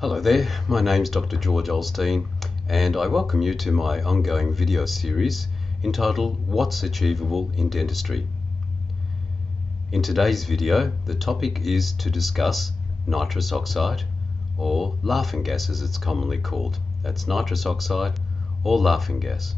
Hello there, my name's Dr. George Olstein and I welcome you to my ongoing video series entitled What's Achievable in Dentistry. In today's video, the topic is to discuss nitrous oxide or laughing gas as it's commonly called. That's nitrous oxide or laughing gas.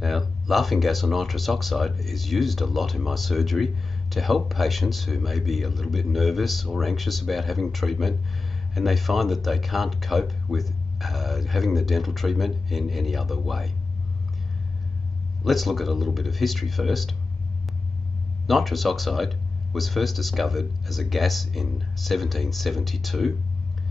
Now, laughing gas or nitrous oxide is used a lot in my surgery to help patients who may be a little bit nervous or anxious about having treatment and they find that they can't cope with uh, having the dental treatment in any other way. Let's look at a little bit of history first. Nitrous oxide was first discovered as a gas in 1772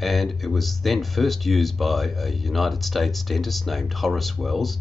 and it was then first used by a United States dentist named Horace Wells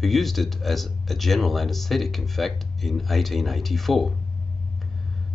who used it as a general anesthetic in fact in 1884.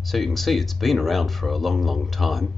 So you can see it's been around for a long long time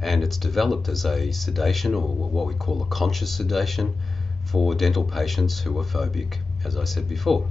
and it's developed as a sedation or what we call a conscious sedation for dental patients who are phobic as I said before.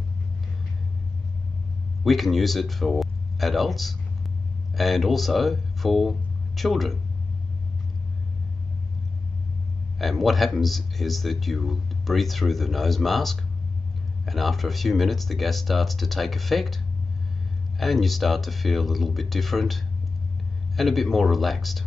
We can use it for adults and also for children. And what happens is that you breathe through the nose mask and after a few minutes the gas starts to take effect and you start to feel a little bit different and a bit more relaxed.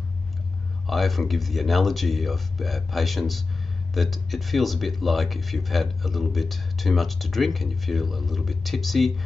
I often give the analogy of uh, patients that it feels a bit like if you've had a little bit too much to drink and you feel a little bit tipsy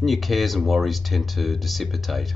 and your cares and worries tend to dissipate.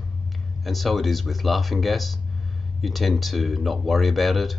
And so it is with laughing gas. You tend to not worry about it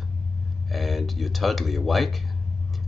and you're totally awake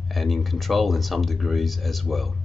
and in control in some degrees as well.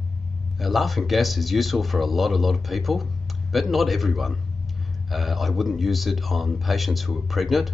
Now, laughing gas is useful for a lot, a lot of people, but not everyone. Uh, I wouldn't use it on patients who are pregnant,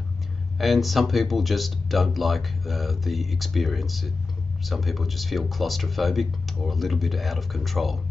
and some people just don't like uh, the experience. It, some people just feel claustrophobic or a little bit out of control.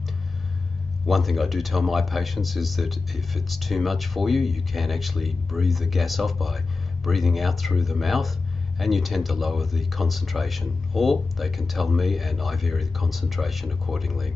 One thing I do tell my patients is that if it's too much for you, you can actually breathe the gas off by breathing out through the mouth and you tend to lower the concentration or they can tell me and I vary the concentration accordingly.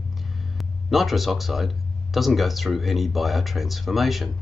Nitrous oxide doesn't go through any biotransformation.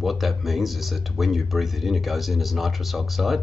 What that means is that when you breathe it in, it goes in as nitrous oxide,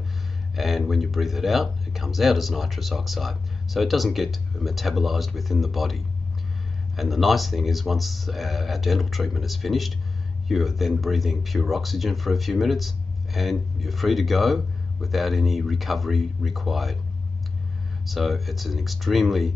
and when you breathe it out, it comes out as nitrous oxide. So it doesn't get metabolized within the body. And the nice thing is, once uh, our dental treatment is finished, you are then breathing pure oxygen for a few minutes, and you're free to go without any recovery required. So it's an extremely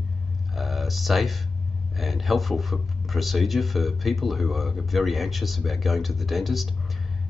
uh, safe and helpful for procedure for people who are very anxious about going to the dentist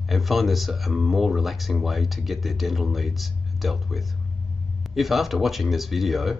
and find this a more relaxing way to get their dental needs dealt with. If after watching this video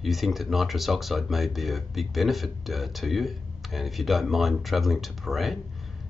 you think that nitrous oxide may be a big benefit uh, to you and if you don't mind travelling to Prahran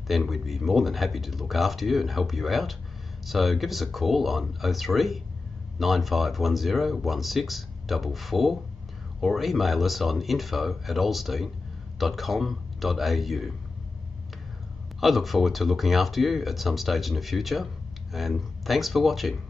then we'd be more than happy to look after you and help you out. So give us a call on 03 9510 1644 or email us on info at olstein.com.au. I look forward to looking after you at some stage in the future and thanks for watching.